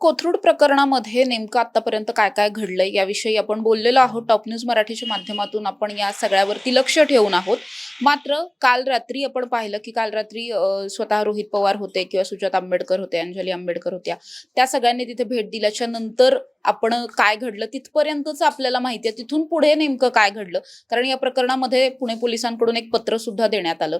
कोथरूड प्रकरणामध्ये नेमकं आतापर्यंत काय काय घडलंय याविषयी आपण बोललेलो आहोत. टॉप न्यूज मराठीच्या माध्यमातून आपण या सगळ्यावरती लक्ष ठेवून आहोत. मात्र काल रात्री आपण पाहिलं की काल रात्री स्वतः रोहित पवार होते किंवा सुजात आंबेडकर होते अंजली आंबेडकर होत्या. त्या सगळ्यांनी तिथे भेट दिल्याच्या नंतर आपण काय घडलं तिथपर्यंतच आपल्याला माहिती आहे. तिथून पुढे नेमकं काय घडलं? कारण या प्रकरणामध्ये पुणे पोलिसांकडून एक पत्र सुद्धा देण्यात आलं.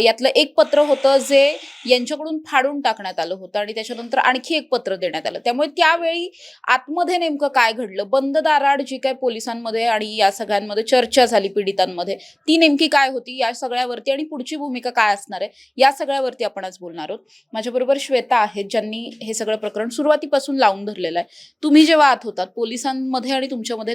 यातलं एक पत्र होतं जे यांच्याकडून फाडून टाकण्यात आलं होतं आणि त्याच्यानंतर आणखी एक पत्र देण्यात आलं. त्यामुळे त्यावेळी आतमध्ये नेमकं काय घडलं? बंद दाराड जी काय पोलिसांमध्ये आणि या सगळ्यांमध्ये चर्चा झाली पीडितांमध्ये ती नेमकी काय होती? या सगळ्यावरती आणि पुढची भूमिका काय असणार आहे? या सगळ्यावरती आपण आज बोलणार आहोत. माझ्याबरोबर श्वेता आहेत ज्यांनी हे सगळं प्रकरण सुरुवातीपासून लावून धरलेलं आहे. तुम्ही जे जेव्हा आत होतात. पोलिसांमध्ये आणि तुमच्यामध्ये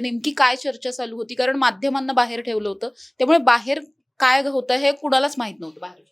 नेमकी काय चर्चा चालू होती? कारण माध्यमांना बाहेर ठेवलं होतं. त्यामुळे बाहेर काय होतं हे कुणालाच माहीत नव्हतं बाहेर.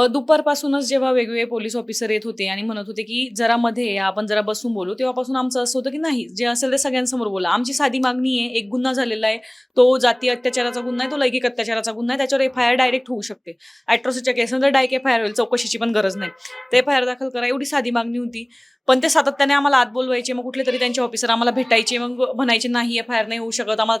दुपारपासूनच जेव्हा वेगवेगळे पोलीस ऑफिसर येत होते आणि म्हणत होते की जरा मध्ये आपण जरा बसून बोलू तेव्हापासून आमचं असं होतं की नाही जे असेल ते सगळ्यांसमोर बोला. आमची साधी मागणी आहे एक गुन्हा झालेला आहे तो जाती अत्याचाराचा गुन्हा आहे तो लैंगिक अत्याचाराचा गुन्हा आहे त्याच्यावर एफ आय आर डायरेक्ट होऊ शकते. अॅट्रॉसिटीच्या केसनंतर डायरेक्ट एफ आय आर होईल चौकशीची पण गरज नाही. ते एफ आय आर दाखल करा एवढी साधी मागणी होती. पण ते सातत्याने आम्हाला आत बोलवायचे मग कुठले तरी त्यांचे ऑफिसर आम्हाला भेटायचे मग म्हणायचे नाही एफ आय आर नाही होऊ शकत आम्हाला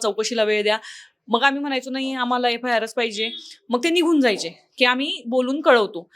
चौकशीला वेळ द्या. मग आम्ही म्हणायचो नाही आम्हाला एफ आय आरच पाहिजे. मग ते निघून जायचे की आम्ही बोलून कळवतो.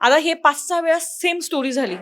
आता हे पाच सहा वेळा सेम स्टोरी झाली.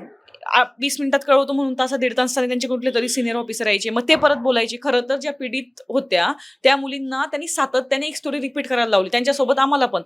वीस मिनिटात कळवतो म्हणून तासा दीड तासाने त्यांचे कुठले तरी सिनियर ऑफिसर यायचे. मग ते परत बोलायचे. खरं तर ज्या पीडित होत्या त्या मुलींना त्यांनी सातत्याने एक स्टोरी रिपीट करायला लावली. त्यांच्यासोबत आम्हाला पण.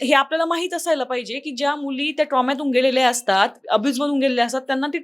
हे आपल्याला माहीत असायला पाहिजे की ज्या मुली त्या ट्रॉम्यातून गेलेल्या असतात अब्युजमधून गेलेल्या असतात त्यांना ती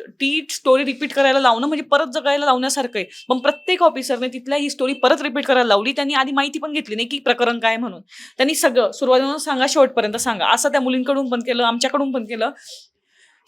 ती स्टोरी रिपीट करायला लावणं म्हणजे परत जगायला लावण्यासारखं आहे. पण प्रत्येक ऑफिसरने तिथल्या ही स्टोरी परत रिपीट करायला लावली त्यांनी आधी माहिती पण घेतली नाही की प्रकरण काय म्हणून. त्यांनी सगळं सुरुवातीपासून सांगा शेवटपर्यंत सांगा. असं त्या मुलींकडून पण केलं आमच्याकडून पण केलं.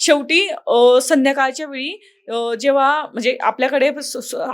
शेवटी संध्याकाळच्या वेळी जेव्हा म्हणजे आपल्याकडे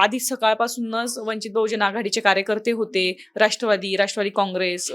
आधी सकाळपासूनच वंचित बहुजन आघाडीचे कार्यकर्ते होते राष्ट्रवादी राष्ट्रवादी काँग्रेस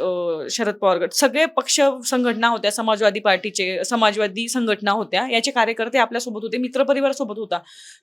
शरद पवार गट सगळे पक्ष संघटना होत्या समाजवादी पार्टीचे समाजवादी संघटना होत्या याचे कार्यकर्ते आपल्यासोबत होते मित्रपरिवार सोबत होता.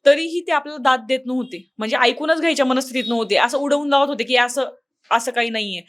तरीही ते आपल्याला दाद देत नव्हते म्हणजे ऐकूनच घ्यायच्या मनस्थितीत नव्हते असं उडवून लावत होते की असं असं काही नाहीये.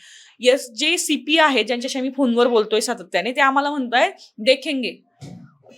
येस जे सीपी आहेत ज्यांच्याशी आम्ही फोनवर बोलतोय सातत्याने ते आम्हाला म्हणताय देखेंगे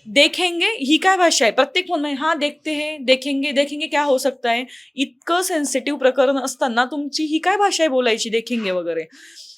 देखेंगे ही काय भाषा आहे? प्रत्येक फोन हा देखते हे देखेंगे देखेंगे क्या हो सकता है? इतकं सेन्सिटिव्ह प्रकरण असताना तुमची ही काय भाषा आहे बोलायची देखेंगे वगैरे.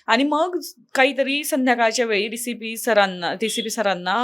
आणि मग काहीतरी संध्याकाळच्या वेळी डीसीपी सरांना डीसीपी सरांना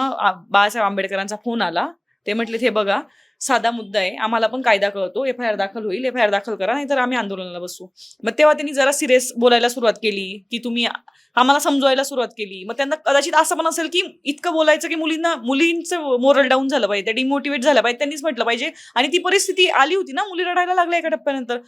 बाळासाहेब आंबेडकरांचा फोन आला. ते म्हटले हे बघा साधा मुद्दा आहे. आम्हाला पण कायदा कळतो. एफ आय आर दाखल होईल. एफ आय आर दाखल करा. नाहीतर आम्ही आंदोलनाला बसू. मग तेव्हा त्यांनी जरा सिरियस बोलायला सुरुवात केली की तुम्ही आम्हाला समजवायला सुरुवात केली. मग त्यांना कदाचित असं पण असेल की इतकं बोलायचं की मुलींना मुलींचं मोरल डाऊन झालं पाहिजे. डिमोटिवेट झालं पाहिजे. त्यांनीच म्हटलं पाहिजे. आणि ती परिस्थिती आली होती ना मुली रडायला लागल्या एका टप्प्यानंतर.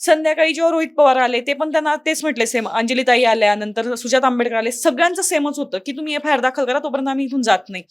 संध्याकाळी जेव्हा रोहित पवार आले ते पण त्यांना तेच म्हटले सेम अंजलीताई आल्या नंतर सुजात आंबेडकर आले. सगळ्यांचं सेमच होतं की तुम्ही एफ आय आर दाखल करा तोपर्यंत आम्ही इथून जात नाही.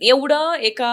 एवढं एका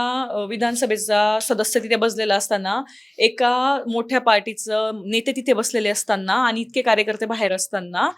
विधानसभेचा सदस्य तिथे बसलेला असताना एका मोठ्या पार्टीचं नेते तिथे बसलेले असताना आणि इतके कार्यकर्ते बाहेर असताना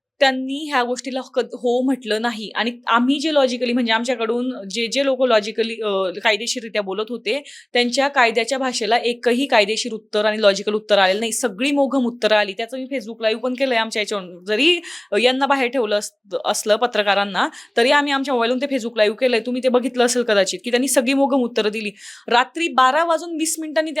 त्यांनी ह्या गोष्टीला हो म्हटलं नाही. आणि आम्ही जे लॉजिकली म्हणजे आमच्याकडून जे जे लोक लॉजिकली कायदेशीररित्या बोलत होते त्यांच्या कायद्याच्या भाषेला एकही कायदेशीर उत्तर आणि लॉजिकल उत्तर आलेलं नाही. सगळी मोघम उत्तरं आली. त्याचं मी फेसबुक लाईव्ह पण केलंय आमच्या याच्यावरून. जरी यांना बाहेर ठेवलं असलं पत्रकारांना तरी आम्ही आमच्या मोबाईलवरून ते फेसबुक लाईव्ह केलंय. तुम्ही ते बघितलं असेल कदाचित की त्यांनी सगळी मोघम उत्तरं दिली. रात्री बारा वाजून वीस मिनिटांनी ते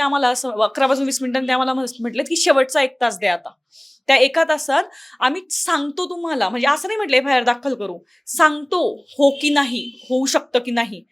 आम्हाला असं अकरा वाजून वीस मिनिटांनी ते आम्हाला म्हटलं की शेवटचा एक तास द्या आता. त्या एका तासात आम्ही सांगतो तुम्हाला म्हणजे असं नाही म्हटलं एफ आर दाखल करू. सांगतो हो की नाही होऊ शकतं की नाही.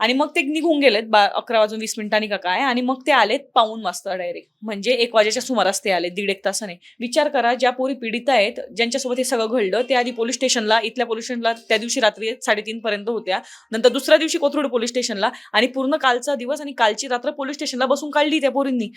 आणि मग ते निघून गेलेत बा अकरा वाजून वीस मिनिटांनी का काय? आणि मग ते आलेत पाऊन वाजता डायरेक्ट म्हणजे एक वाजेच्या सुमारास ते आले दीड एक तासाने. विचार करा ज्या पोरी पीडित आहेत ज्यांच्यासोबत हे सगळं घडलं ते आधी पोलीस स्टेशनला इथल्या पोलीस स्टेशनला त्या दिवशी रात्री साडेतीन पर्यंत होत्या. नंतर दुसऱ्या दिवशी कोथरूड पोलीस स्टेशनला आणि पूर्ण कालचा दिवस आणि कालची रात्र पोलीस स्टेशनला बसून काढली त्या पोरींनी.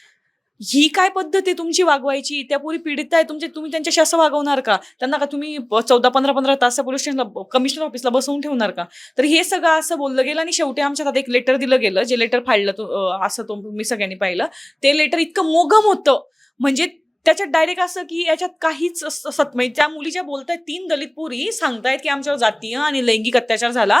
ही काय पद्धत आहे तुमची वागवायची? त्या पोरी पीडित आहे तुमचे तुम्ही त्यांच्याशी असं वागवणार का? त्यांना का तुम्ही चौदा पंधरा पंधरा तास पोलीस स्टेशनला कमिशनर ऑफिसला बसवून ठेवणार का? तर हे सगळं असं बोललं गेलं आणि शेवटी आमच्या हातात एक लेटर दिलं गेलं. जे लेटर फाडलं तो असं तो मी सगळ्यांनी पाहिलं. ते लेटर इतकं मोघम होतं. म्हणजे त्याच्यात डायरेक्ट असं की याच्यात काहीच असं सत म्हणजे त्या मुली ज्या बोलतायत तीन दलित पोरी सांगतायत की आमच्यावर जातीय आणि लैंगिक अत्याचार झाला.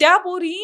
त्या पोरी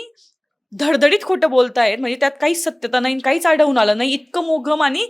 धडधडीत खोटं बोलतायत. म्हणजे त्यात काहीच सत्यता नाही काहीच आढळून आलं नाही. इतकं मोघम आणि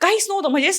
काहीच नव्हतं. म्हणजे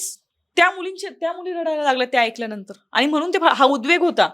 त्या मुलींच्या त्या मुली रडायला लागल्या त्या ऐकल्यानंतर. आणि म्हणून ते हा उद्वेग होता.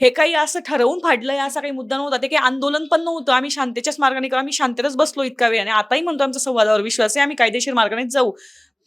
हे काही असं ठरवून फाडलंय असा काही मुद्दा नव्हता. ते काही आंदोलन पण नव्हतं. आम्ही शांतेच्याच मार्गाने करू आम्ही शांततेतच बसलो इतका वेळ आणि आताही म्हणतो आमचा संवादावर विश्वास आहे. आम्ही कायदेशीर मार्गाने जाऊ.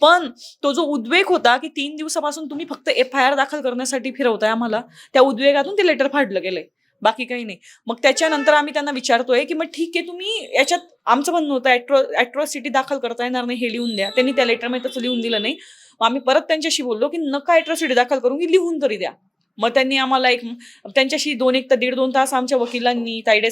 पण तो जो उद्वेग होता की तीन दिवसापासून तुम्ही फक्त एफ आय आर दाखल करण्यासाठी फिरवताय आम्हाला त्या उद्वेगातून ते लेटर फाडलं गेलंय. बाकी काही नाही. मग त्याच्यानंतर आम्ही त्यांना विचारतोय की मग ठीक आहे तुम्ही याच्यात आमचं म्हणणं होतं ॲट्रो ॲट्रॉसिटी दाखल करता येणार नाही हे लिहून द्या. त्यांनी त्या लेटरमध्ये तसं लिहून दिलं नाही. मग आम्ही परत त्यांच्याशी बोललो की नका ॲट्रॉसिटी दाखल करून की लिहून तरी द्या. मग त्यांनी आम्हाला एक त्यांच्याशी दोन एक तर दीड दोन तास आमच्या वकिलांनी तायडे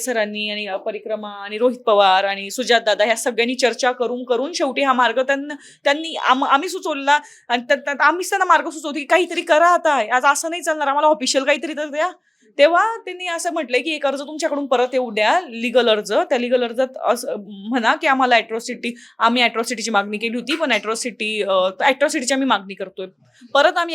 सरांनी आणि परिक्रमा आणि रोहित पवार आणि सुजात दादा ह्या सगळ्यांनी चर्चा करून करून शेवटी हा मार्ग त्यांना त्यांनी आम- आम्ही सुचवला. आणि आम्हीच त्यांना मार्ग सुचवतो की काहीतरी करा आता. आज असं नाही चालणार आम्हाला ऑफिशियल काहीतरी तर द्या. तेव्हा त्यांनी असं म्हटलंय की एक अर्ज तुमच्याकडून परत येऊ द्या लिगल अर्ज. त्या लिगल अर्जात असं म्हणा की आम्हाला अॅट्रॉसिटी आम्ही अॅट्रॉसिटीची मागणी केली होती पण अॅट्रॉसिटी अॅट्रॉसिटीची आम्ही मागणी करतोय. परत आम्ही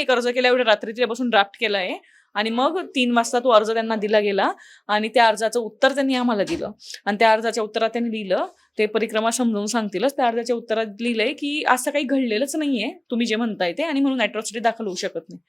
एक अर्ज केला एवढ्या रात्री बसून ड्राफ्ट केला आहे आणि मग तीन वाजता तो अर्ज त्यांना दिला गेला आणि त्या अर्जाचं उत्तर त्यांनी आम्हाला दिलं. आणि त्या अर्जाच्या उत्तरात त्यांनी लिहिलं ते परिक्रमा समजावून सांगतीलच. त्या अर्जाच्या उत्तरात लिहिलंय की असं काही घडलेलंच नाहीये. तुम्ही जे म्हणताय ते आणि म्हणून अॅट्रॉसिटी दाखल होऊ शकत नाही.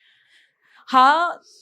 हा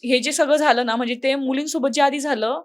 हे जे सगळं झालं ना म्हणजे ते मुलींसोबत जे आधी झालं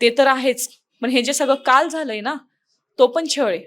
ते तर आहेच. पण हे जे सगळं काल झालंय ना तो पण छळ आहे.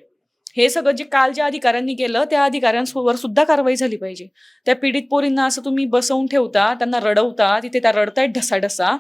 हे सगळं जे काल ज्या अधिकाऱ्यांनी केलं त्या अधिकाऱ्यांवर सुद्धा कारवाई झाली पाहिजे. त्या पीडित पोरींना असं तुम्ही बसवून ठेवता त्यांना रडवता तिथे त्या रडतायत ढसाढसा.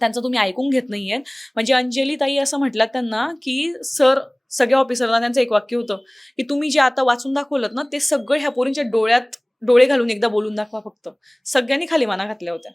त्यांचं तुम्ही ऐकून घेत नाहीये. म्हणजे अंजली ताई असं म्हटलं त्यांना की सर सगळ्या ऑफिसरला त्यांचं एक वाक्य होतं की तुम्ही जे आता वाचून दाखवलं ना ते सगळं ह्या पोरींच्या डोळ्यात डोळे घालून एकदा बोलून दाखवा फक्त. सगळ्यांनी खाली माना घातल्या होत्या.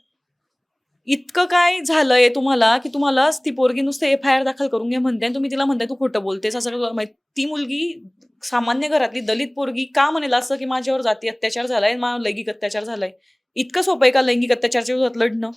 इतकं काय झालंय तुम्हाला की तुम्हाला ती पोरगी नुसते एफ आय आर दाखल करून घे म्हणते आणि तुम्ही तिला म्हणताय तू खोटं बोलतेस. असं ती मुलगी सामान्य घरातली दलित पोरगी का म्हणेल असं की माझ्यावर जाती अत्याचार झालाय माझ्यावर लैंगिक अत्याचार झालाय? इतकं सोपं आहे का लैंगिक अत्याचारच्या विरोधात लढणं?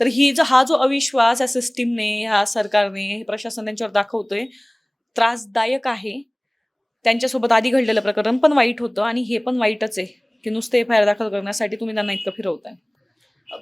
तर ही जो हा जो अविश्वास या सिस्टीमने ह्या सरकारने प्रशासन त्यांच्यावर दाखवतोय त्रासदायक आहे. त्यांच्यासोबत आधी घडलेलं प्रकरण पण वाईट होतं आणि हे पण वाईटच आहे. की नुसते एफ आय आर दाखल करण्यासाठी तुम्ही त्यांना इतकं फिरवताय?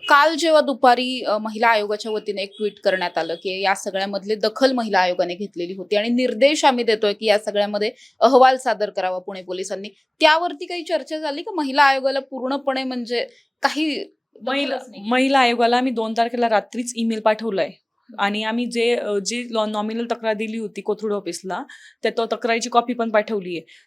काल जेव्हा दुपारी महिला आयोगाच्या वतीने एक ट्विट करण्यात आलं की या सगळ्यामधली दखल महिला आयोगाने घेतलेली होती आणि निर्देश आम्ही देतोय की या सगळ्यामध्ये अहवाल सादर करावा पुणे पोलिसांनी. त्यावरती काही चर्चा झाली का? महिला आयोगाला पूर्णपणे म्हणजे काही महिला? महिला आयोगाला आम्ही दोन तारखेला रात्रीच ईमेल पाठवलाय. आणि आम्ही जे जी नॉमिनल तक्रार दिली होती कोथरूड ऑफिसला त्या तो तक्रारीची कॉपी पण पाठवली आहे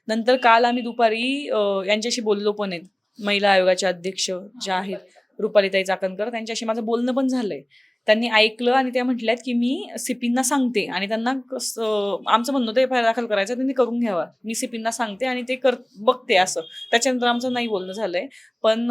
नंतर काल आम्ही दुपारी यांच्याशी बोललो पण आहेत महिला आयोगाचे अध्यक्ष ज्या आहेत रुपालीताई चाकणकर त्यांच्याशी माझं बोलणं पण झालंय. त्यांनी ऐकलं आणि त्या म्हटल्यात की मी सिपींना सांगते आणि त्यांना कसं आमचं म्हणणं आय आर दाखल करायचं त्यांनी करून घ्यावा. मी सिपींना सांगते आणि ते कर बघते असं. त्याच्यानंतर आमचं नाही बोलणं झालंय. पण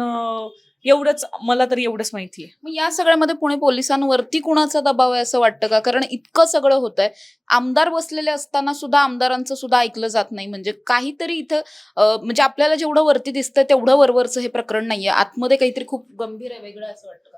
एवढंच मला तरी एवढंच माहिती आहे. मग या सगळ्यामध्ये पुणे पोलिसांवरती कुणाचा दबाव आहे असं वाटतं का? कारण इतकं सगळं होतंय. आमदार बसलेले असताना सुद्धा आमदारांचं सुद्धा ऐकलं जात नाही. म्हणजे काहीतरी इथं म्हणजे आपल्याला जेवढं वरती दिसतंय तेवढं वरवरचं हे प्रकरण नाहीये. आतमध्ये काहीतरी खूप गंभीर आहे वेगळं आहे असं वाटतं का?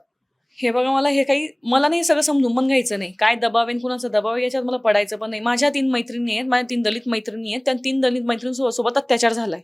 हे बघा मला हे काही मला नाही सगळं समजून पण घ्यायचं नाही. काय दबाव आहे कुणाचा दबाव आहे याच्यात मला पडायचं पण नाही. माझ्या तीन मैत्रिणी आहेत माझ्या तीन दलित मैत्रिणी आहेत. त्या तीन दलित मैत्रिणींसोबत अत्याचार झालाय.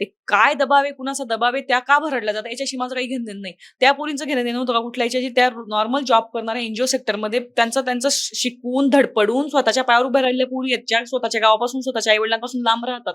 ते काय दबावे कुणाचा दबाव आहे त्या का भरडल्या जातात याच्याशी माझं काही घेणं देणं नाही. त्या पोरींचं घेणं देणं होतं का कुठल्या याच्याशी त्या नॉर्मल जॉब करणाऱ्या एनजीओ सेक्टरमध्ये त्यांचं त्यांचं शिकवून धडपडून स्वतःच्या पायावर उभ्या राहिलेल्या पोरी आहेत ज्या स्वतःच्या गावापासून स्वतःच्या आईवडिलांपासून लांब राहतात.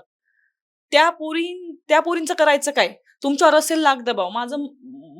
त्या पोरी त्या पोरींचं करायचं काय? तुमच्यावर असेल लाग दबाव. माझं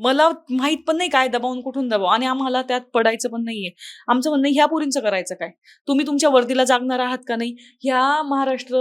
मला माहीत पण नाही काय दबावून कुठून दबाव आणि आम्हाला त्यात पडायचं पण नाहीये. आमचं म्हणणं ह्या पोरींचं करायचं काय? तुम्ही तुमच्या वर्दीला जागणार आहात का नाही? ह्या महाराष्ट्र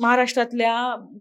महाराष्ट्रातल्या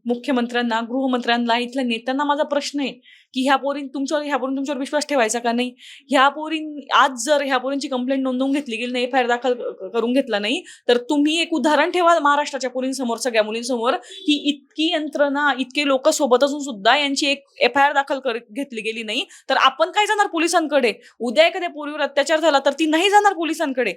मुख्यमंत्र्यांना गृहमंत्र्यांना इथल्या नेत्यांना माझा प्रश्न आहे. की ह्या पोरीं तुमच्यावर ह्या पोरीं तुमच्यावर विश्वास ठेवायचा का नाही? ह्या पोरीं आज जर ह्या पोरींची कंप्लेंट नोंदवून घेतली गेली नाही एफ आय आर दाखल करून घेतला नाही तर तुम्ही एक उदाहरण ठेवा महाराष्ट्राच्या पोरींसमोर सगळ्या मुलींसमोर की इतकी यंत्रणा इतके लोक सोबत असून सुद्धा यांची एक एफ आय आर दाखल घेतली गेली नाही तर आपण काय जाणार पोलिसांकडे? उद्या एखाद्या पोरीवर अत्याचार झाला तर ती नाही जाणार पोलिसांकडे?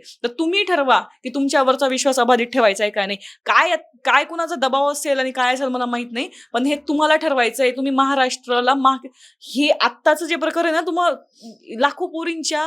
तर तुम्ही ठरवा की तुमच्यावरचा विश्वास अबाधित ठेवायचा आहे का नाही? काय काय कुणाचा दबाव असेल आणि काय असेल मला माहीत नाही पण हे तुम्हाला ठरवायचं आहे तुम्ही महाराष्ट्राला हे आत्ताचं जे प्रकार आहे ना तुम्हाला लाखो पोरींच्या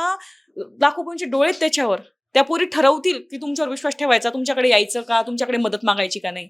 लाखो पोरींचे डोळे त्याच्यावर. त्या पोरी ठरवतील की तुमच्यावर विश्वास ठेवायचा तुमच्याकडे यायचं का तुमच्याकडे मदत मागायची का नाही?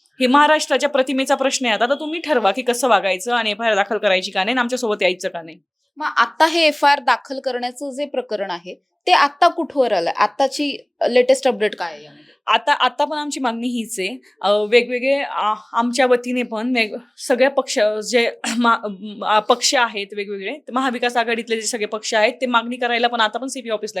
हे महाराष्ट्राच्या प्रतिमेचा प्रश्न आहे. आता तर तुम्ही ठरवा की कसं वागायचं आणि एफ आय आर दाखल करायची का नाही आमच्यासोबत यायचं का नाही? मग आता हे एफ आय आर दाखल करण्याचं जे प्रकरण आहे ते आता कुठवर आलं? आताची लेटेस्ट अपडेट काय आहे? यामध्ये? आता आता पण आमची मागणी हीच आहे. अं, वेगवेगळे आ- आमच्या वतीने पण वेग सगळ्या पक्ष जे मा- पक्ष आहेत वेगवेगळे ते महाविकास आघाडीतले जे सगळे पक्ष आहेत ते मागणी करायला पण आता पण सीपी ऑफिसला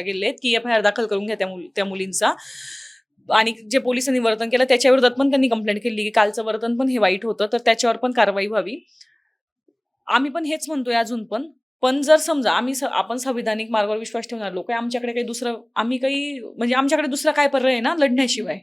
गेले आहेत की एफ आय आर दाखल करून घ्या त्या मुली त्या मुलींचा. आणि जे पोलिसांनी वर्तन केलं त्याच्या विरोधात पण त्यांनी कंप्लेंट केली की कालचं वर्तन पण हे वाईट होतं तर त्याच्यावर पण कारवाई व्हावी. आम्ही पण हेच म्हणतोय अजून पण. पण जर समजा आम्ही आपण संविधानिक मार्गावर विश्वास ठेवणार लोक आमच्याकडे काही दुसरं आम्ही काही म्हणजे आमच्याकडे दुसरा काय पर्याय ना लढण्याशिवाय?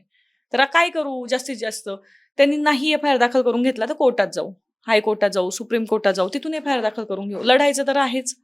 तर काय करू जास्तीत जास्त? त्यांनी नाही एफ आय आर दाखल करून घेतला तर कोर्टात जाऊ. हायकोर्टात जाऊ सुप्रीम कोर्टात जाऊ तिथून एफ आय आर दाखल करून घेऊ. लढायचं तर आहेच.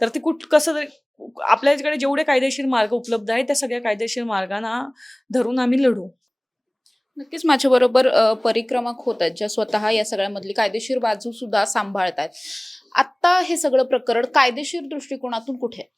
तर ते कुठ कसं तरी आपल्याकडे जेवढे कायदेशीर मार्ग उपलब्ध आहेत त्या सगळ्या कायदेशीर मार्गांना धरून आम्ही लढू. नक्कीच माझ्याबरोबर परिक्रमक होत आहेत ज्या स्वतः या सगळ्यामधली कायदेशीर बाजू सुद्धा सांभाळतात आत्ता हे सगळं प्रकरण कायदेशीर दृष्टिकोनातून कुठे आहे?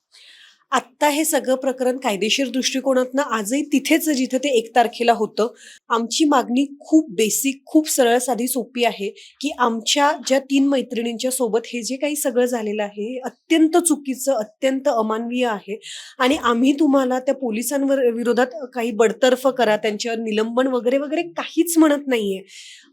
आत्ता हे सगळं प्रकरण कायदेशीर दृष्टिकोनातनं आजही तिथेच जिथे ते एक तारखेला होतं. आमची मागणी खूप बेसिक खूप सरळ साधी सोपी आहे की आमच्या ज्या तीन मैत्रिणींच्या सोबत हे जे काही सगळं झालेलं आहे हे अत्यंत चुकीचं अत्यंत अमानवीय आहे. आणि आम्ही तुम्हाला त्या पोलिसांवर विरोधात काही बडतर्फ करा त्यांच्यावर निलंबन वगैरे वगैरे काहीच म्हणत नाहीये.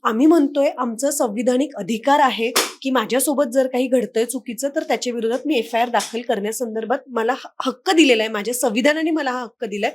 आम्ही म्हणतोय आमचा संविधानिक अधिकार आहे की माझ्यासोबत जर काही घडतंय चुकीचं तर त्याच्या विरोधात मी एफ आय आर दाखल करण्यासंदर्भात मला हक्क दिलेला आहे माझ्या संविधानाने मला हा हक्क दिलाय.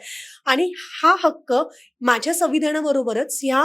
आणि हा हक्क माझ्या संविधानाबरोबरच या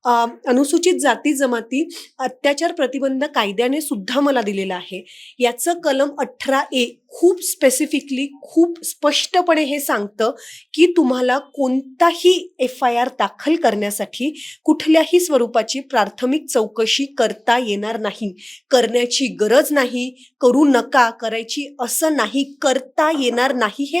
अनुसूचित जाती जमाती अत्याचार प्रतिबंध कायद्याने सुद्धा मला दिलेला आहे. याचं कलम अठरा ए खूप स्पेसिफिकली खूप स्पष्टपणे हे सांगतं की तुम्हाला कोणताही एफ आय आर दाखल करण्यासाठी कुठल्याही स्वरूपाची प्राथमिक चौकशी करता येणार नाही. करण्याची गरज नाही करू नका करायची असं नाही करता येणार नाही हे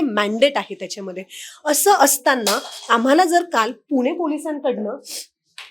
मॅन्डेट आहे त्याच्यामध्ये. असं असताना आम्हाला जर काल पुणे पोलिसांकडनं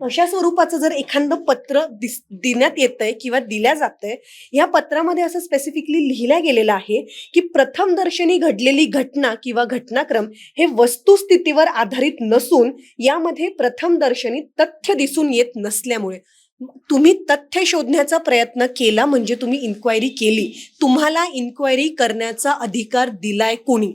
अशा स्वरूपाचं जर एखादं पत्र दिस देण्यात येतंय किंवा दिल्या जातंय या पत्रामध्ये असं स्पेसिफिकली लिहिल्या गेलेलं आहे की प्रथम दर्शनी घडलेली घटना किंवा घटनाक्रम हे वस्तुस्थितीवर आधारित नसून यामध्ये प्रथम दर्शनी तथ्य दिसून येत नसल्यामुळे. तुम्ही तथ्य शोधण्याचा प्रयत्न केला म्हणजे तुम्ही इन्क्वायरी केली. तुम्हाला इन्क्वायरी करण्याचा अधिकार दिलाय कोणी?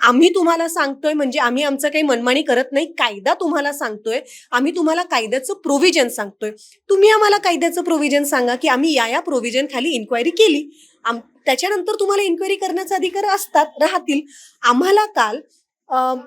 आम्ही तुम्हाला सांगतोय म्हणजे आम्ही आमचं काही मनमानी करत नाही कायदा तुम्हाला सांगतोय. आम्ही तुम्हाला कायद्याचं प्रोव्हिजन सांगतोय. तुम्ही आम्हाला कायद्याचं प्रोव्हिजन सांगा की आम्ही या या प्रोव्हिजन खाली इन्क्वायरी केली. आम त्याच्यानंतर तुम्हाला इन्क्वायरी करण्याचा अधिकार असतात राहतील. आम्हाला काल अं,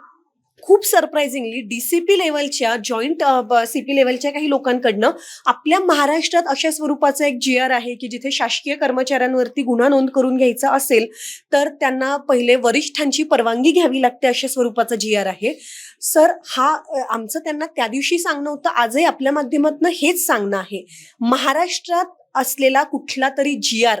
खूप सरप्राइझिंगली डीसीपी लेवलच्या जॉईंट सीपी लेवलच्या काही लोकांकडनं आपल्या महाराष्ट्रात अशा स्वरूपाचा एक जी आर आहे की जिथे शासकीय कर्मचाऱ्यांवरती गुन्हा नोंद करून घ्यायचा असेल तर त्यांना पहिले वरिष्ठांची परवानगी घ्यावी लागते अशा स्वरूपाचा जी आर आहे. सर हा आमचं त्यांना त्या दिवशी सांगणं होतं आजही आपल्या माध्यमातून हेच सांगणं आहे. महाराष्ट्रात असलेला कुठला तरी जी आर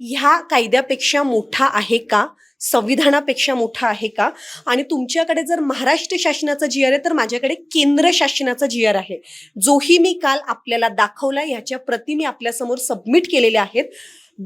ह्या कायद्यापेक्षा मोठा आहे का? संविधानापेक्षा मोठा आहे का? आणि तुमच्याकडे जर महाराष्ट्र शासनाचा जी आर आहे तर माझ्याकडे केंद्र शासनाचा जी आर आहे. जोही मी काल आपल्याला दाखवला याच्या प्रती मी आपल्यासमोर सबमिट केलेल्या आहेत.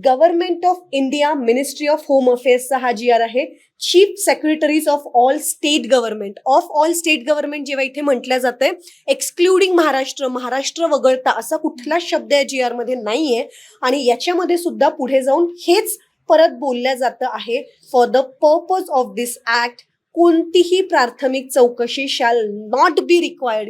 Government of India ministry of home अफेअर्सचा हा जी आर आहे. Chief secretaries of all state government of all state government जेव्हा इथे म्हटलं जातंय एक्सक्लुडिंग महाराष्ट्र महाराष्ट्र वगळता असा कुठला शब्द या जी आरमध्ये मध्ये नाहीये. आणि याच्यामध्ये सुद्धा पुढे जाऊन हेच परत बोलल्या जातं आहे. For the purpose of this act कोणतीही प्राथमिक चौकशी शाल नॉट बी रिक्वायर्ड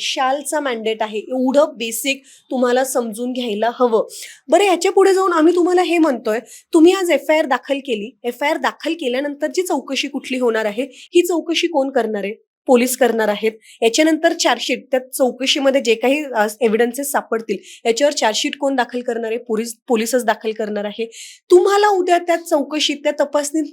शालचा मॅन्डेट आहे. एवढं बेसिक तुम्हाला समजून घ्यायला हवं. बरं याच्यापुढे जाऊन आम्ही तुम्हाला हे म्हणतोय. तुम्ही आज एफ आय आर दाखल केली. एफ आय आर दाखल केल्यानंतर जी चौकशी कुठली होणार आहे? ही चौकशी कोण करणार आहे? पोलीस करणार आहेत. याच्यानंतर चार्जशीट त्या चौकशीमध्ये जे काही एव्हिडन्सेस सापडतील याच्यावर चार्जशीट कोण दाखल करणार आहे? पोलीस पोलीसच दाखल करणार आहे. तुम्हाला उद्या त्या चौकशीत त्या तपासणीत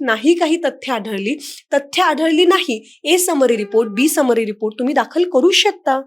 नाही काही तथ्य आढळली. तथ्य आढळली नाही A summary report B summary report तुम्ही दाखल करू शकता.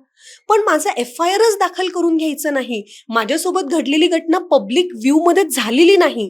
पण माझा एफ आय आरच दाखल करून घ्यायचं नाही. माझ्यासोबत घडलेली घटना पब्लिक व्ह्यू मध्ये झालेली नाही.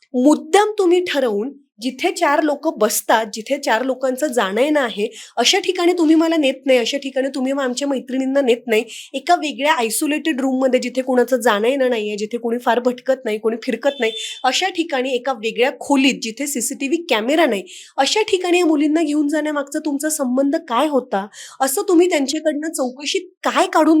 मुद्दाम तुम्ही ठरवून जिथे चार लोक बसतात जिथे चार लोकांचं जाणं येणं आहे अशा ठिकाणी तुम्ही मला नेत नाही अशा ठिकाणी तुम्ही आमच्या मैत्रिणींना नेत नाही. एका वेगळ्या आयसोलेटेड रूममध्ये जिथे कोणाचं जाणं येणं नाहीये जिथे कोणी फार भटकत नाही कोणी फिरकत नाही अशा ठिकाणी एका वेगळ्या खोलीत जिथे सीसीटीव्ही कॅमेरा नाही अशा ठिकाणी या मुलींना घेऊन जाण्यामागचा तुमचा संबंध काय होता? असं तुम्ही त्यांच्याकडनं चौकशीत काय काढून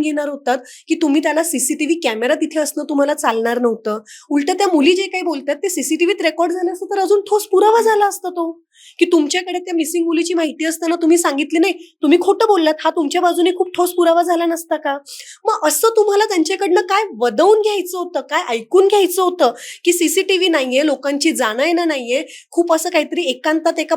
घेणार होतात की तुम्ही त्याला सीसीटीव्ही कॅमेरा तिथे असणं तुम्हाला चालणार नव्हतं? उलट त्या मुली जे काही बोलतात ते सीसीटीव्हीत रेकॉर्ड झालं असतं तर अजून ठोस पुरा पुरावा झाला असता तो. की तुमच्याकडे त्या मिसिंग मुलीची माहिती असताना तुम्ही सांगितली नाही. तुम्ही खोटं बोललात. हा तुमच्या बाजूने खूप ठोस पुरावा झाला नसता का? मग असं तुम्हाला त्यांच्याकडनं काय वदवून घ्यायचं होतं? काय ऐकून घ्यायचं होतं? की सीसीटीव्ही नाहीये लोकांची जाणं येणं नाहीये. खूप असं काहीतरी एकांतात एका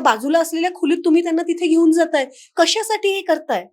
बाजूला असलेल्या खोलीत तुम्ही त्यांना तिथे घेऊन जाताय. कशासाठी हे करताय?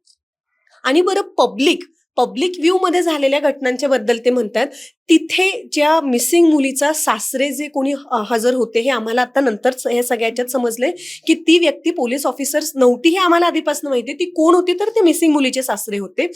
आणि बरं पब्लिक पब्लिक व्ह्यूमध्ये झालेल्या घटनांच्या बद्दल ते म्हणतात तिथे ज्या मिसिंग मुलीचा सासरे जे कोणी हजर होते हे आम्हाला आता नंतर हे सगळ्याच्यात समजले की ती व्यक्ती पोलीस ऑफिसर्स नव्हती हे आम्हाला आधीपासून माहिती ती कोण होती तर ते मिसिंग मुलीचे सासरे होते.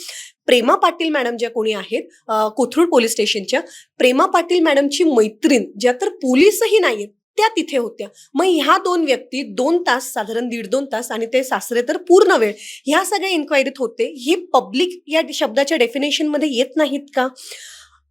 प्रेमा पाटील मॅडम ज्या कोणी आहेत कोथरूड पोलीस स्टेशनच्या प्रेमा पाटील मॅडमची मैत्रीण ज्या तर पोलीसही नाहीत त्या तिथे होत्या. मग ह्या दोन व्यक्ती दोन तास साधारण दीड दोन तास आणि ते सासरे तर पूर्ण वेळ ह्या सगळ्या इन्क्वायरीत होते. हे पब्लिक या शब्दाच्या डेफिनेशनमध्ये येत नाहीत का?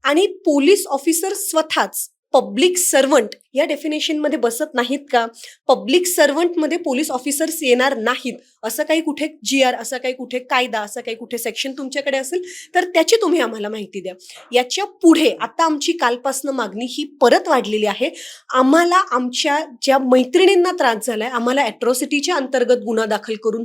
आणि पोलीस ऑफिसर स्वतःच पब्लिक सर्वंट या डेफिनेशनमध्ये बसत नाहीत का? पब्लिक सर्वंटमध्ये पोलीस ऑफिसर्स येणार नाहीत. असं काही कुठे जी आर असं काही कुठे कायदा असं काही कुठे सेक्शन तुमच्याकडे असेल तर त्याची तुम्ही आम्हाला माहिती द्या. याच्यापुढे आता आमची कालपासनं मागणी ही परत वाढलेली आहे. आम्हाला आमच्या ज्या मैत्रिणींना त्रास झालाय आम्हाला ॲट्रॉसिटीच्या अंतर्गत गुन्हा दाखल करून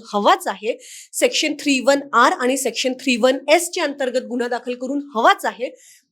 हवाच आहे. सेक्शन थ्री वन आर आणि सेक्शन थ्री वन एसच्या अंतर्गत गुन्हा दाखल करून हवाच आहे.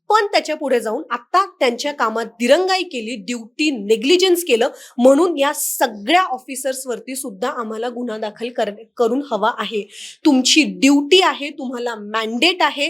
पण त्याच्या पुढे जाऊन आता त्यांच्या कामात दिरंगाई केली ड्युटी नेग्लिजन्स केलं म्हणून या सगळ्या ऑफिसर्सवरती सुद्धा आम्हाला गुन्हा दाखल कर करून हवा आहे. तुमची ड्युटी आहे तुम्हाला मॅन्डेट आहे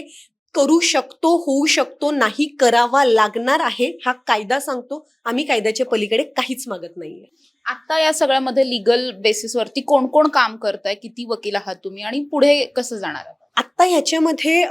करू शकतो होऊ शकतो नाही करावा लागणार आहे हा कायदा सांगतो. आम्ही कायद्याच्या पलीकडे काहीच मागत नाहीये. आता या सगळ्यामध्ये लिगल बेसिसवरती कोण कोण काम करताय किती वकील आहात तुम्ही आणि पुढे कसं जाणार आहात? आत्ता ह्याच्यामध्ये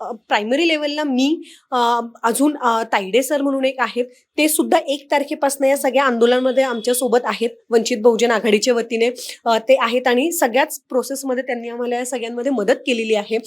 प्रायमरी लेवलला मी अजून तायडे सर म्हणून एक आहेत. ते सुद्धा एक तारखेपासून या सगळ्या आंदोलनामध्ये आमच्यासोबत आहेत. वंचित बहुजन आघाडीच्या वतीने ते आहेत. आणि सगळ्याच प्रोसेसमध्ये त्यांनी आम्हाला या सगळ्यांमध्ये मदत केलेली आहे.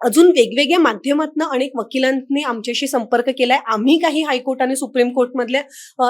अजून वेगवेगळ्या माध्यमातून अनेक वकिलांनी आमच्याशी संपर्क केलाय. आम्ही काही हायकोर्ट आणि सुप्रीम कोर्टमधल्या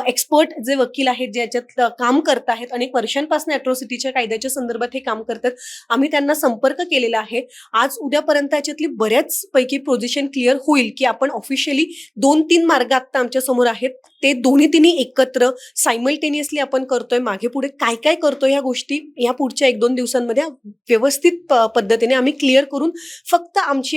एक्सपर्ट जे वकील आहेत जे याच्यात काम करत आहेत अनेक वर्षांपासून अॅट्रॉसिटीच्या कायद्याच्या संदर्भात हे काम करतात आम्ही त्यांना संपर्क केलेला आहे. आज उद्यापर्यंत याच्यातली बऱ्याच पैकी पोझिशन क्लिअर होईल की आपण ऑफिशियली दोन तीन मार्ग आत्ता आमच्यासमोर आहेत. ते दोन्ही तिन्ही एकत्र सायमल्टेनियसली आपण करतोय मागे पुढे काय काय करतोय ह्या गोष्टी या पुढच्या एक दोन दिवसांमध्ये व्यवस्थित प- पद्धतीने आम्ही क्लिअर करून फक्त आमची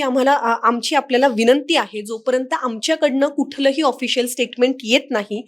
आम्हाला आमची आपल्याला विनंती आहे जोपर्यंत आमच्याकडनं कुठलंही ऑफिशियल स्टेटमेंट येत नाही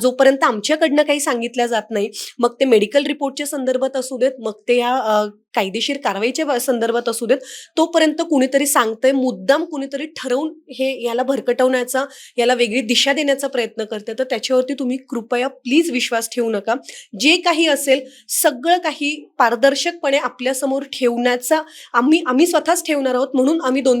जोपर्यंत आमच्याकडनं काही सांगितलं जात नाही मग ते मेडिकल रिपोर्टच्या संदर्भात असू देत मग ते या कायदेशीर कारवाईच्या संदर्भात असू देत तोपर्यंत कुणीतरी सांगतंय मुद्दाम कुणीतरी ठरवून हे याला भरकटवण्याचा याला वेगळी दिशा देण्याचा प्रयत्न करते तर त्याच्यावरती तुम्ही कृपया प्लीज विश्वास ठेवू नका. जे काही असेल सगळं काही पारदर्शकपणे आपल्यासमोर ठेवण्याचा आम्ही आम्ही स्वतःच ठेवणार आहोत. म्हणून आम्ही दोन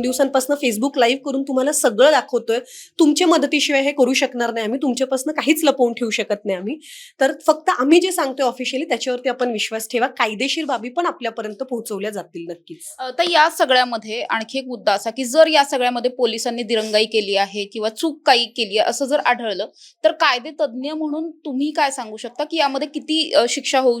दिवसांपासून फेसबुक लाईव्ह करून तुम्हाला सगळं दाखवतोय. तुमच्या मदतीशिवाय हे करू शकणार नाही आम्ही. तुमच्यापासून काहीच लपवून ठेवू शकत नाही आम्ही. तर फक्त आम्ही जे सांगतोय ऑफिशियली त्याच्यावरती आपण विश्वास ठेवा. कायदेशीर बाबी पण आपल्यापर्यंत पोहोचवल्या जातील नक्कीच. तर या सगळ्यामध्ये आणखी एक मुद्दा असा की जर या सगळ्यामध्ये पोलिसांनी दिरंगाई केली आहे किंवा चूक काही केली आहे असं जर आढळलं तर कायदे तज्ज्ञ म्हणून तुम्ही काय सांगू शकता की यामध्ये किती शिक्षा होऊ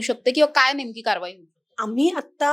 शकते किंवा काय नेमकी कारवाई होईल आम्ही आत्ता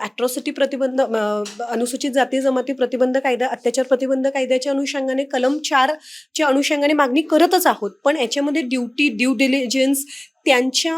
अॅट्रॉसिटी प्रतिबंध अनुसूचित जाती जमाती प्रतिबंध कायदा अत्याचार प्रतिबंध कायद्याच्या अनुषंगाने कलम चारच्या अनुषंगाने मागणी करतच आहोत. पण याच्यामध्ये ड्युटी ड्यू डिलिजन्स त्यांच्या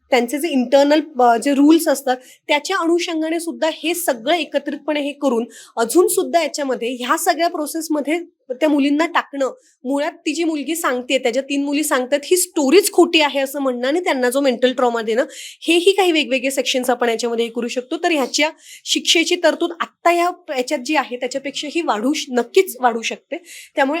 त्यांचे जे इंटरनल जे रूल्स असतात त्याच्या अनुषंगाने सुद्धा हे सगळं एकत्रितपणे हे करून अजून सुद्धा याच्यामध्ये ह्या सगळ्या प्रोसेसमध्ये त्या मुलींना टाकणं मुळात ती जी मुलगी सांगते त्याच्या तीन मुली सांगतात ही स्टोरीच खोटी आहे असं म्हणणं आणि त्यांना जो मेंटल ट्रॉमा देणं हेही काही वेगवेगळे सेक्शन्स आपण याच्यामध्ये हे करू शकतो. तर ह्याच्या शिक्षेची तरतूद आत्ता या याच्यात जी आहे त्याच्यापेक्षा ही वाढू नक्कीच वाढू शकते. त्यामुळे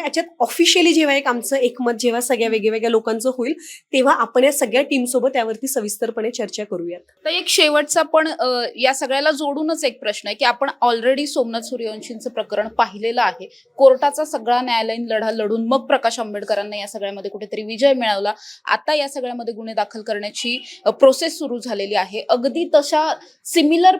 याच्यात ऑफिशियली जेव्हा एक आमचं एकमत जेव्हा सगळ्या वेगवेगळ्या लोकांचं होईल तेव्हा आपण या सगळ्या टीमसोबत यावरती सविस्तरपणे चर्चा करूयात. तर एक शेवटचा पण या सगळ्याला जोडूनच एक प्रश्न आहे की आपण ऑलरेडी सोमनाथ सूर्यवंशींचं प्रकरण पाहिलेलं आहे. कोर्टाचा सगळा न्यायालयीन लढा लढून मग प्रकाश आंबेडकरांना या सगळ्यामध्ये कुठेतरी विजय मिळवला आता या सगळ्यामध्ये गुन्हे दाखल करण्याची प्रोसेस सुरू झालेली आहे. अगदी तशा सिमिलर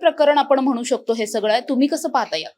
प्रकरण आपण म्हणू शकतो हे सगळं तुम्ही कसं पाहता या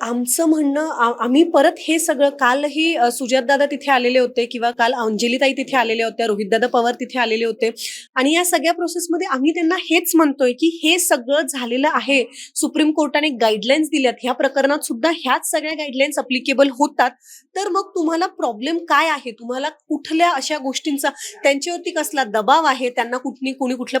आमचं म्हणणं आम्ही परत हे सगळं कालही अ, सुजातदादा तिथे आलेले होते किंवा काल अंजलीताई तिथे आलेल्या होत्या रोहितदादा पवार तिथे आलेले होते. आणि या सगळ्या प्रोसेसमध्ये आम्ही त्यांना हेच म्हणतोय की हे सगळं झालेलं आहे. सुप्रीम कोर्टाने गाईडलाईन्स दिल्यात. ह्या प्रकरणात सुद्धा ह्याच सगळ्या गाईडलाईन्स अप्लिकेबल होतात. तर मग तुम्हाला प्रॉब्लेम काय आहे? तुम्हाला कुठल्या अशा गोष्टींचा त्यांच्यावरती कसला दबाव आहे? त्यांना कुठली कोणी कुठल्या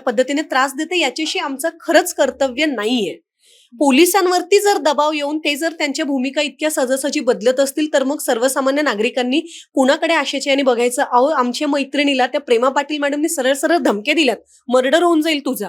पद्धतीने त्रास देते? याच्याशी आमचं खरंच कर्तव्य नाहीये. पोलिसांवरती जर दबाव येऊन ते जर त्यांच्या भूमिका इतक्या सहजासहजी बदलत असतील तर मग सर्वसामान्य नागरिकांनी कुणाकडे आशेचे आणि बघायचं? अहो आमच्या मैत्रिणीला त्या प्रेमा पाटील मॅडमनी सरळ सरळ धमके दिल्यात. मर्डर होऊन जाईल तुझा.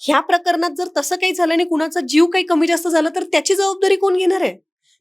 ह्या प्रकरणात जर तसं काही झालं आणि कुणाचा जीव काही कमी जास्त झाला तर त्याची जबाबदारी कोण घेणार आहे?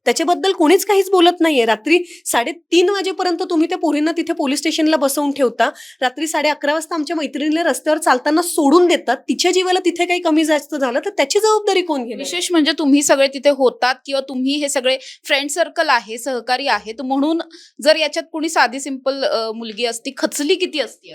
त्याच्याबद्दल कोणीच काहीच बोलत नाहीये. रात्री साडेतीन वाजेपर्यंत तुम्ही त्या पोरींना तिथे पोलीस स्टेशनला बसवून ठेवता. रात्री साडे अकरा वाजता आमच्या मैत्रिणीला रस्त्यावर चालताना सोडून देतात. तिच्या जीवाला तिथे काही कमी जास्त झालं तर त्याची जबाबदारी कोण घेईल विशेष म्हणजे तुम्ही सगळे तिथे होतात किंवा तुम्ही हे सगळे फ्रेंड सर्कल आहे सहकारी आहेत. म्हणून जर याच्यात कोणी साधी सिंपल मुलगी असती खचली किती असती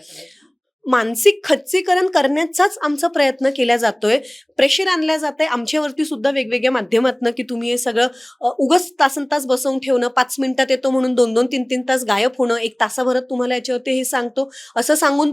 मानसिक खच्चीकरण करण्याचाच आमचा प्रयत्न केला जातोय. प्रेशर आणल्या जात आहे आमच्यावरती सुद्धा वेगवेगळ्या माध्यमातनं की तुम्ही हे सगळं अ, उगाच तासन तास बसवून ठेवणं पाच मिनिटात येतो म्हणून दोन दोन तीन तीन तास गायब होणं एक तासाभरात तुम्हाला याच्यावरती हे सांगतो. असं सांगून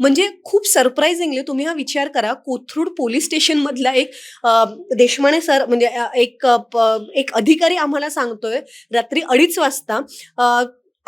म्हणजे खूप सरप्राइझिंगली तुम्ही हा विचार करा कोथरूड पोलीस स्टेशनमधला एक देशमाने सर म्हणजे एक एक अधिकारी आम्हाला सांगतोय. रात्री अडीच वाजता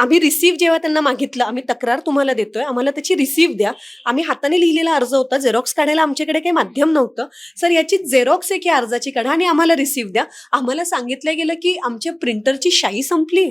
आम्ही रिसीव्ह जेव्हा त्यांना मागितलं आम्ही तक्रार तुम्हाला देतोय आम्हाला त्याची रिसीव्ह द्या. आम्ही हाताने लिहिलेला अर्ज होता झेरॉक्स काढायला आमच्याकडे काही माध्यम नव्हतं. सर याची झेरॉक्स आहे की अर्जाची काढा आणि आम्हाला रिसीव्ह द्या. आम्हाला सांगितलं गेलं की आमच्या प्रिंटरची शाई संपली.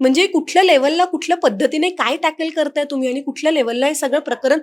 म्हणजे कुठल्या लेवलला कुठल्या पद्धतीने काय टॅकल करताय तुम्ही आणि कुठल्या लेवलला हे सगळं प्रकरण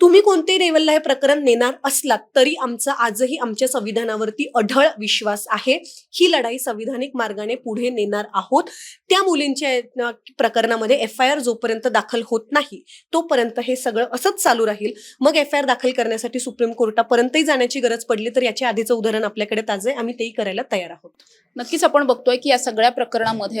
तुम्ही कोणत्याही लेवलला हे प्रकरण नेणार असलात तरी आमचा आजही आमच्या संविधानावरती अढळ विश्वास आहे. ही लढाई संविधानिक मार्गाने पुढे नेणार आहोत. त्या मुलींच्या प्रकरणामध्ये एफ आय आर जोपर्यंत दाखल होत नाही तोपर्यंत हे सगळं असंच चालू राहील. मग एफ आय आर दाखल करण्यासाठी सुप्रीम कोर्टापर्यंतही जाण्याची गरज पडली तर याच्या आधीचं उदाहरण आपल्याकडे ताजे आहे. आम्ही तेही करायला तयार आहोत. नक्कीच आपण बघतोय की या सगळ्या प्रकरणामध्ये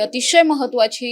अतिशय महत्वाची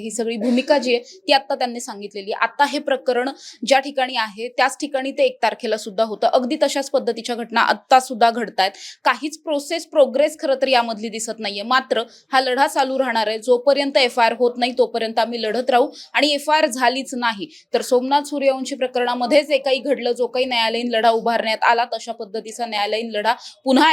ही सगळी भूमिका जी आहे ती आता त्यांनी सांगितलेली आहे. आता हे प्रकरण ज्या ठिकाणी आहे त्याच ठिकाणी ते एक तारखेला सुद्धा होतं. अगदी तशाच पद्धतीच्या घटना आत्ता सुद्धा घडतायत. काहीच प्रोसेस प्रोग्रेस खरं तर यामधली दिसत नाहीये. मात्र हा लढा चालू राहणार आहे. जोपर्यंत एफ आय आर होत नाही तोपर्यंत आम्ही लढत राहू. आणि एफ आय आर झालीच नाही तर सोमनाथ सूर्यवंशी प्रकरणामध्ये जे काही घडलं जो काही न्यायालयीन लढा उभारण्यात आला तशा पद्धतीचा न्यायालयीन लढा पुन्हा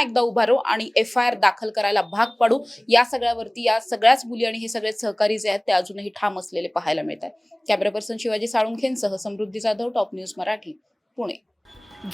एकदा उभारू आणि एफ आय आर दाखल करायला भाग पाडू. या सगळ्यावरती या सगळ्याच मुली आणि हे सगळे सहकारी जे आहेत ते अजूनही ठाम असलेले पाहायला मिळत आहेत कॅमेरा पर्सन शिवाजी साळुंखेंसह समृद्धी जाधव टॉप न्यूज मराठी पुणे.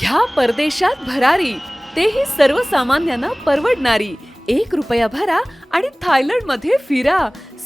घ्या परदेशात भरारी तेही सर्वसामान्यांना परवडणारी. एक रुपया भरा आणि थायलंडमध्ये फिरा.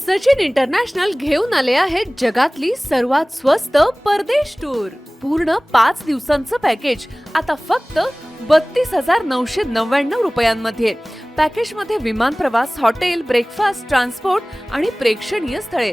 सचिन इंटरनॅशनल घेऊन आले आहेत जगातली सर्वात स्वस्त परदेश टूर. पूर्ण पाच दिवसांचं पॅकेज. आता फक्त बत्तीस हजार नऊशे नव्याण्णव रुपयांमध्ये. पॅकेजमध्ये विमान प्रवास हॉटेल ब्रेकफास्ट ट्रान्सपोर्ट आणि प्रेक्षणीय स्थळे.